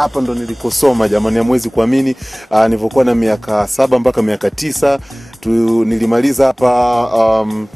hapa ndo nilikosoma jamani, amwezi kuamini. Uh, nilivyokuwa na miaka saba mpaka miaka tisa tu, nilimaliza hapa um,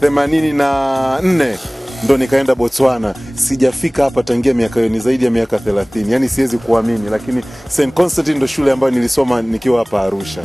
themanini na nne ndo nikaenda Botswana. Sijafika hapa tangia miaka hiyo, ni zaidi ya miaka 30. Yani siwezi kuamini, lakini St Constantine ndo shule ambayo nilisoma nikiwa hapa Arusha.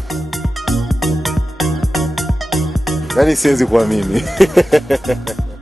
Yani siwezi kuamini.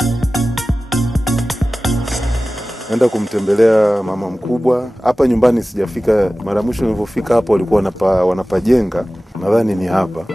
naenda kumtembelea mama mkubwa hapa nyumbani. Sijafika, mara mwisho nilivyofika hapo walikuwa wanapa, wanapajenga, nadhani ni hapa.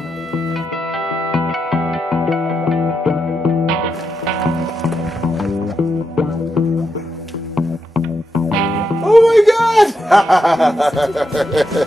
Oh my God!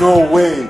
No way.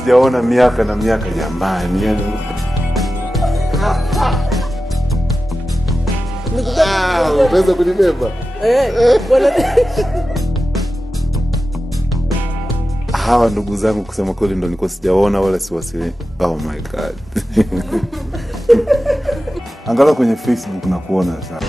Sijaona miaka na miaka jamani, yani Ah, kunibeba? Hawa ndugu zangu kusema kweli ndo nilikuwa sijaona wala siwasili. Oh my god. Angalau kwenye Facebook na kuona sana.